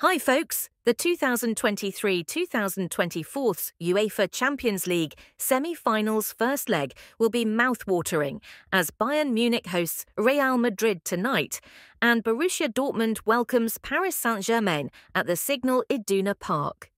Hi, folks. The 2023 2024 UEFA Champions League semi finals first leg will be mouth-watering as Bayern Munich hosts Real Madrid tonight and Borussia Dortmund welcomes Paris Saint Germain at the Signal Iduna Park.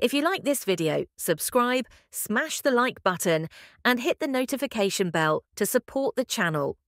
If you like this video, subscribe, smash the like button, and hit the notification bell to support the channel.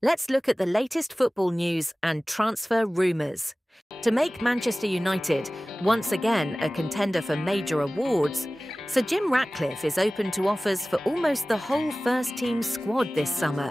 Let's look at the latest football news and transfer rumours. To make Manchester United once again a contender for major awards, Sir Jim Ratcliffe is open to offers for almost the whole first team squad this summer.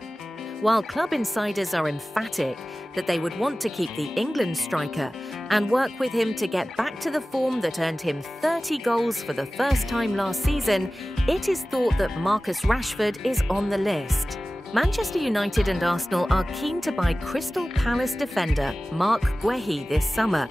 While club insiders are emphatic that they would want to keep the England striker and work with him to get back to the form that earned him 30 goals for the first time last season, it is thought that Marcus Rashford is on the list. Manchester United and Arsenal are keen to buy Crystal Palace defender Marc Guehi this summer.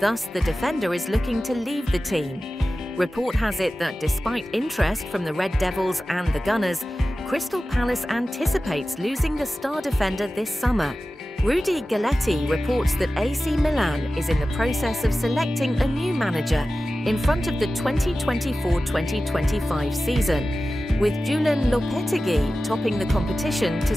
Thus, the defender is looking to leave the team. Report has it that despite interest from the Red Devils and the Gunners, Crystal Palace anticipates losing the star defender this summer. Rudy Galetti reports that AC Milan is in the process of selecting a new manager in front of the 2024-2025 season with Julen Lopetegui topping the competition to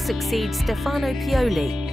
succeed Stefano Pioli.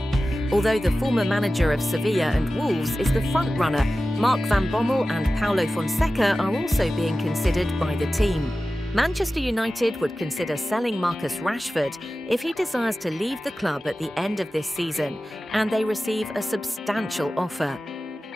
Although the former manager of Sevilla and Wolves is the front-runner, Mark van Bommel and Paulo Fonseca are also being considered by the team. Manchester United would consider selling Marcus Rashford if he desires to leave the club at the end of this season and they receive a substantial offer.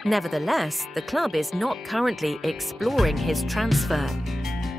Nevertheless, the club is not currently exploring his transfer.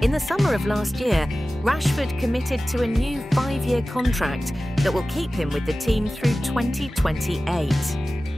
In the summer of last year, Rashford committed to a new five-year contract that will keep him with the team through 2028.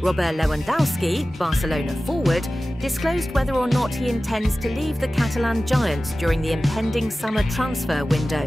Robert Lewandowski, Barcelona forward, disclosed whether or not he intends to leave the Catalan Giants during the impending summer transfer window.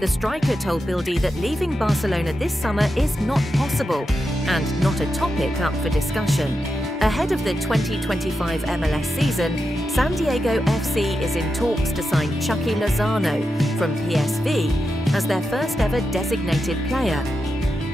The striker told Bildy that leaving Barcelona this summer is not possible and not a topic up for discussion. Ahead of the 2025 MLS season, San Diego FC is in talks to sign Chucky Lozano from PSV as their first ever designated player.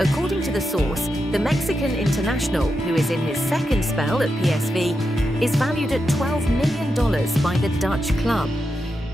According to the source, the Mexican international, who is in his second spell at PSV, is valued at $12 million by the Dutch club.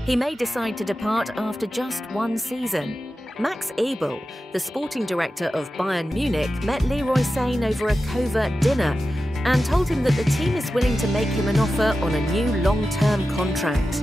He may decide to depart after just one season. Max Eberl, the sporting director of Bayern Munich, met Leroy Sane over a covert dinner and told him that the team is willing to make him an offer on a new long-term contract.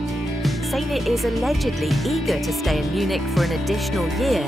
Sane is allegedly eager to stay in Munich for an additional year,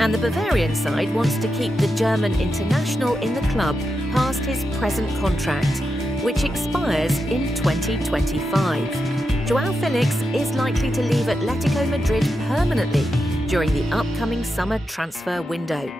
and the Bavarian side wants to keep the German international in the club past his present contract, which expires in 2025. Joao Felix is likely to leave Atletico Madrid permanently during the upcoming summer transfer window.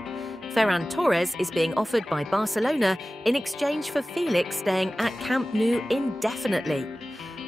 Ferran Torres is being offered by Barcelona in exchange for Felix staying at Camp Nou indefinitely.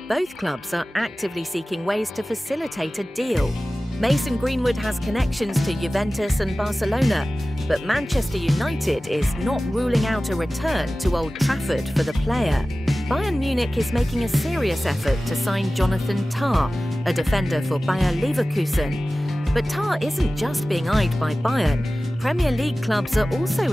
Both clubs are actively seeking ways to facilitate a deal. Mason Greenwood has connections to Juventus and Barcelona, but Manchester United is not ruling out a return to Old Trafford for the player. Bayern Munich is making a serious effort to sign Jonathan Tah, a defender for Bayer Leverkusen. But Tah isn't just being eyed by Bayern. Premier League clubs are also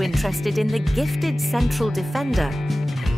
interested in the gifted central defender.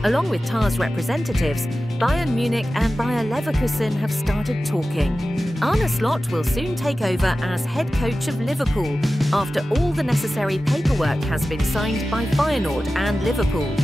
Along with Tah's representatives, Bayern Munich and Bayer Leverkusen have started talking. Arne Slot will soon take over as head coach of Liverpool after all the necessary paperwork has been signed by Feyenoord and Liverpool.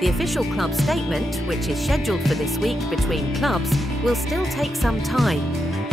The official club statement, which is scheduled for this week between clubs, will still take some time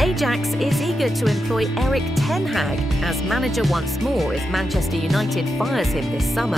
Ajax is eager to employ Erik Ten Hag as manager once more if Manchester United fires him this summer.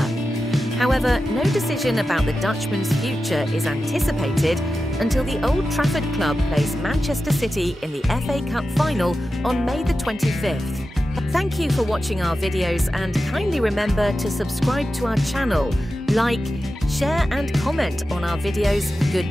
However, no decision about the Dutchman's future is anticipated until the Old Trafford club plays Manchester City in the FA Cup final on May the 25th. Thank you for watching our videos and kindly remember to subscribe to our channel, like, share and comment on our videos. Good